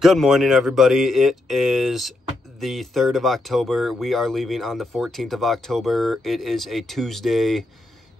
Good morning, everybody. It is the 3rd of October. We are leaving on the 14th of October. It is a Tuesday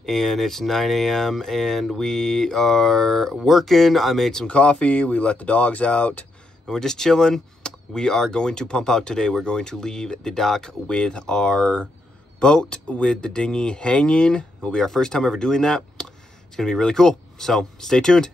and it's 9 a.m. and we are working. I made some coffee. We let the dogs out and we're just chilling. We are going to pump out today. We're going to leave the dock with our boat with the dinghy hanging. It will be our first time ever doing that. It's going to be really cool. So stay tuned.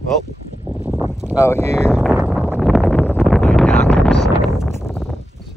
Well, out here, my dockers.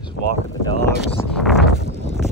Just walking the dogs.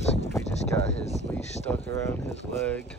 Scooby just got his leash stuck around his leg.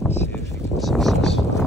Let's see if he can successfully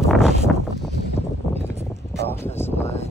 get it off his leg.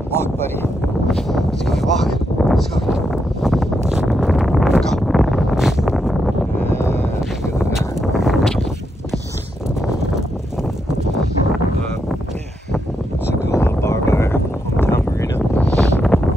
Walk, buddy. Let's go, walk. Let's go. Go. Ah, look at that. But, yeah, it's a cool little bar by our hometown marina.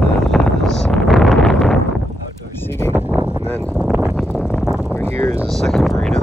That is outdoor seating. And then over here is a second marina.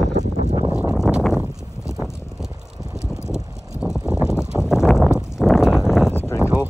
Uh, it's pretty cool.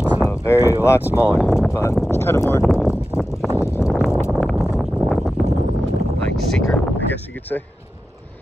It's a very, a lot smaller, but it's kind of more like secret, I guess you could say.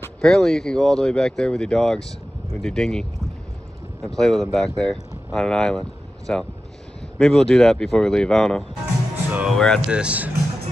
Apparently, you can go all the way back there with your dogs, with your dinghy, and play with them back there on an island. So maybe we'll do that before we leave. I don't know. So we're at this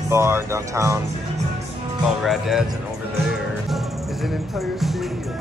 bar downtown called Rad Dad's, and over there is an entire stadium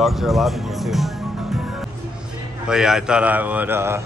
Dogs are allowed in here too. But yeah, I thought I would uh,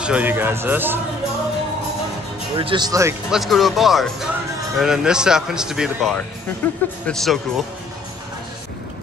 show you guys this. We're just like, let's go to a bar. And then this happens to be the bar. it's so cool.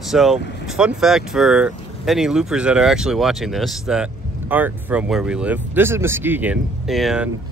So, fun fact for any loopers that are actually watching this that aren't from where we live. This is Muskegon and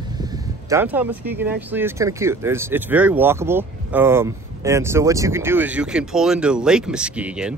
downtown Muskegon actually is kind of cute. There's It's very walkable. Um, and so what you can do is you can pull into Lake Muskegon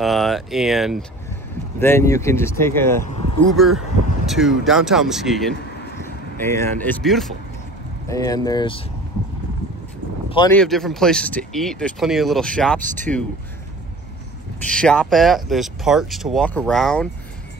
uh, and then you can just take a Uber to downtown Muskegon and it's beautiful. And there's plenty of different places to eat. There's plenty of little shops to shop at. There's parks to walk around.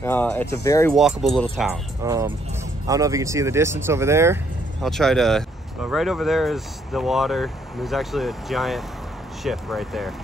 Uh, it's a very walkable little town. Um, I don't know if you can see in the distance over there. I'll try to, but right over there is the water. There's actually a giant ship right there.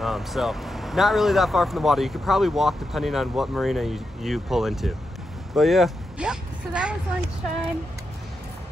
Um, so not really that far from the water. You could probably walk depending on what marina you, you pull into. But yeah, Yep, so that was lunchtime.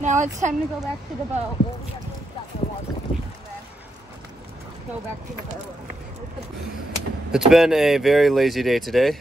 Now it's time to go back to the boat. Well, we have to stop the water and then go back to the boat. It's been a very lazy day today.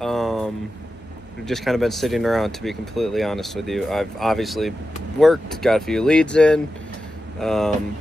Um, we've just kind of been sitting around, to be completely honest with you. I've obviously worked, got a few leads in, um,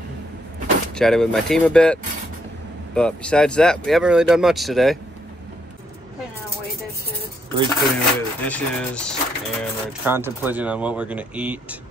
chatted with my team a bit. But besides that, we haven't really done much today. Putting away dishes. We're just putting away the dishes and we're contemplating on what we're going to eat.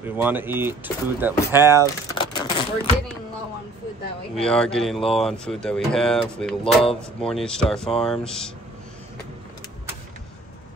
We want to eat food that we have. We're getting low on food that we We have, are though. getting low on food that we have. We love Morningstar Farms.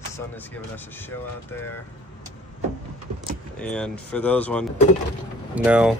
Sun is giving us a show out there. And for those one, no,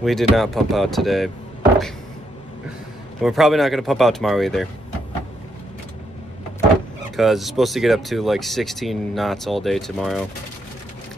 we did not pump out today. We're probably not going to pump out tomorrow either. Because it's supposed to get up to like 16 knots all day tomorrow.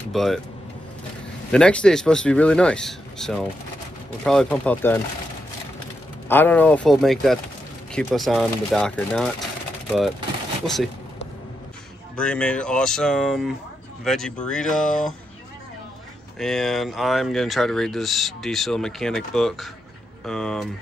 But the next day is supposed to be really nice. So we'll probably pump out then. I don't know if we'll make that keep us on the dock or not, but we'll see. Brie made an awesome veggie burrito. And I'm gonna try to read this diesel mechanic book. Um,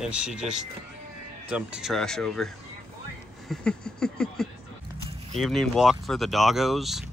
and she just dumped the trash over. Evening walk for the doggos.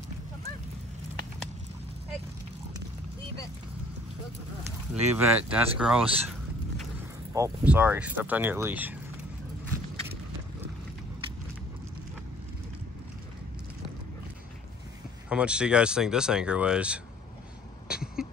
Hey, leave it. Leave it, that's gross. Oh, sorry, stepped on your leash. How much do you guys think this anchor weighs?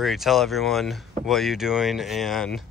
Bree, tell everyone what you're doing and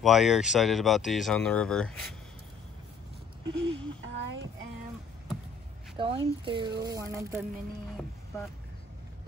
why you're excited about these on the river. I am going through one of the mini book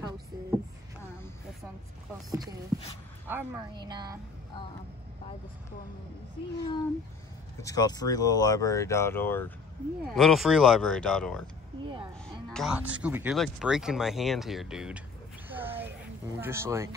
houses. Um, this one's close to our marina um, by this cool museum. It's called freelittlelibrary.org. Yeah. Littlefreelibrary.org. Yeah. And God, Scooby, you're like breaking my hand here, dude. You're just like,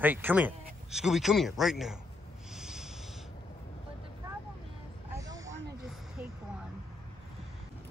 hey, come here. Scooby, come here right now.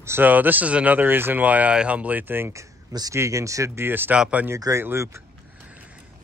So this is another reason why I humbly think Muskegon should be a stop on your Great Loop.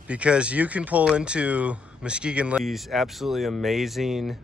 Because you can pull into Muskegon Lake, these absolutely amazing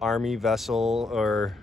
Army vessel or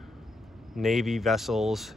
Navy vessels.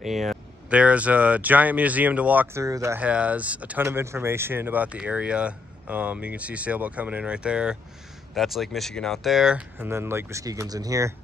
And there's a giant museum to walk through that has a ton of information about the area. Um, you can see sailboat coming in right there. That's Lake Michigan out there. And then Lake Muskegon's in here.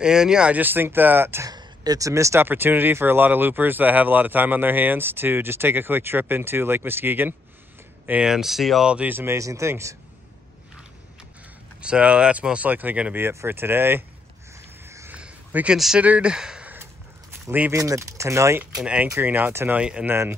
And yeah, I just think that it's a missed opportunity for a lot of loopers that have a lot of time on their hands to just take a quick trip into Lake Muskegon and see all of these amazing things. So that's most likely going to be it for today. We considered leaving the tonight and anchoring out tonight and then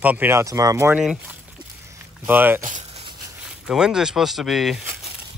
pumping out tomorrow morning. But the winds are supposed to be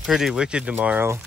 pretty wicked tomorrow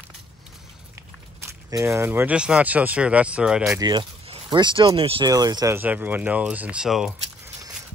and we're just not so sure that's the right idea. We're still new sailors, as everyone knows, and so,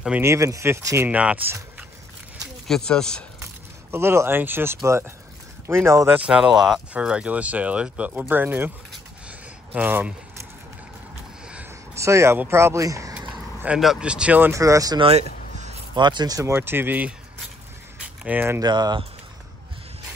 I mean, even 15 knots gets us a little anxious, but we know that's not a lot for regular sailors, but we're brand new. Um, so yeah, we'll probably end up just chilling for the rest of the night, watching some more TV, and uh,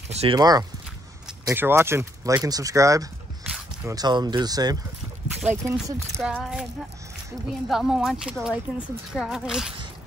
we'll see you tomorrow. Thanks for watching. Like and subscribe. You want to tell them to do the same? Like and subscribe. Doobie and Velma want you to like and subscribe.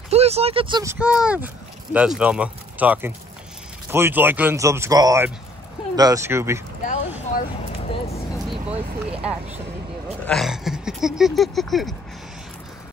Please like and subscribe. That's Velma talking. Please like and subscribe. That was Scooby. That was more the Scooby voice we actually do. フフフフ。